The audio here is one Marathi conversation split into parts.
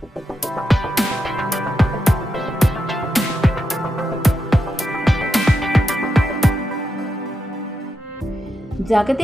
जागतिक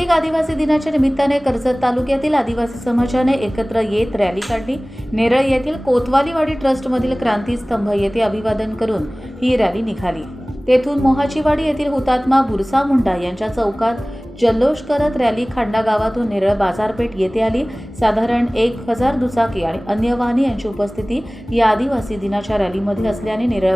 आदिवासी दिनाच्या निमित्ताने कर्जत तालुक्यातील आदिवासी समाजाने एकत्र येत रॅली काढली. नेरळ येथील कोतवालीवाडी ट्रस्टमधील क्रांतीस्तंभ येथे अभिवादन करून ही रॅली निघाली. तेथून मोहाचीवाडी येथील हुतात्मा बुरसा मुंडा यांच्या चौकात जल्लोष करत रॅली खांडा गावातून नेरळ बाजारपेठ येथे आली. साधारण एक हजार दुचाकी आणि अन्य वाहने यांची उपस्थिती या आदिवासी दिनाच्या रॅलीमध्ये असल्याने नेरळ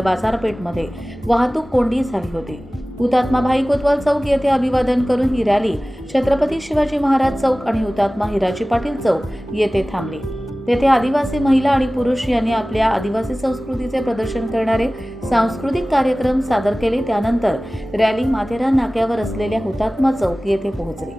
बाजारपेठमध्ये वाहतूक कोंडी झाली होती. हुतात्मा भाई कोतवाल चौक येथे अभिवादन करून ही रॅली छत्रपती शिवाजी महाराज चौक आणि हुतात्मा हिराजी पाटील चौक येथे थांबली. तेथे आदिवासी महिला आणि पुरुष यांनी आपल्या आदिवासी संस्कृतीचे प्रदर्शन करणारे सांस्कृतिक कार्यक्रम सादर केले. त्यानंतर रॅली माथेरान नाक्यावर असलेल्या हुतात्मा चौक येथे पोहोचली.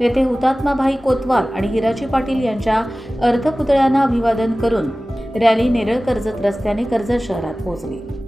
तेथे हुतात्मा भाई कोतवाल आणि हिराजी पाटील यांच्या अर्धपुतळ्यांना अभिवादन करून रॅली नेरळ कर्जत रस्त्याने कर्जत शहरात पोहोचली.